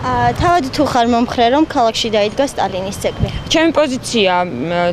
თავად თუ ხარ მომხრე რომ ქალაქში დაიდგა სტალინის ძეგლი? ჩემი პოზიცია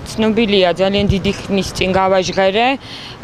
ცნობილია ძალიან დიდი ხნის წინ გავაჟღერე.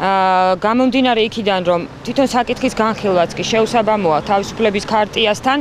აა გამომდინარე იქიდან რომ თვითონ საკითხის განხილვაც კი შეუსაბამოა თავისუფლების ქარტიასთან,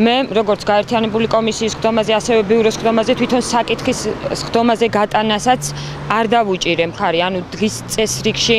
მე როგორც გაერთიანებული კომისიის ხდომაზე, ასევე ბიუროს ხდომაზე თვითონ საკითხის ხდომაზე გატანასაც არ დავუჭირე მხარი, ანუ დღის წესრიგში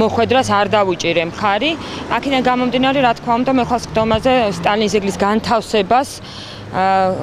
მოხვედრას არ დავუჭირე მხარი. აქედან გამომდინარე, რა თქმა უნდა, მე ხალხს ხდომაზე სტალინის ძეგლის განთავსებას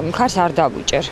მხარს არ დავუჭერ.